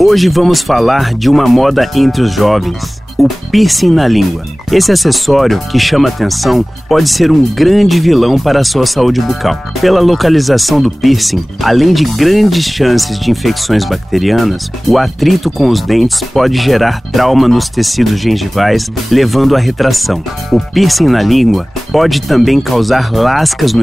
Hoje vamos falar de uma moda entre os jovens o piercing na língua. Esse acessório, que chama atenção, pode ser um grande vilão para a sua saúde bucal. Pela localização do piercing, além de grandes chances de infecções bacterianas, o atrito com os dentes pode gerar trauma nos tecidos gengivais, levando à retração. O piercing na língua pode também causar lascas no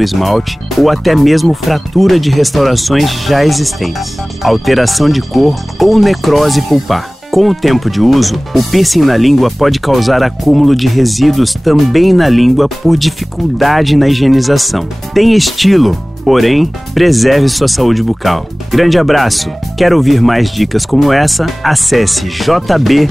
esmalte ou até mesmo fratura de restaurações já existentes, alteração de cor ou necrose pulpar. Com o tempo de uso, o piercing na língua pode causar acúmulo de resíduos também na língua por dificuldade na higienização. Tem estilo, porém, preserve sua saúde bucal. Grande abraço! Quer ouvir mais dicas como essa? Acesse jb.fm.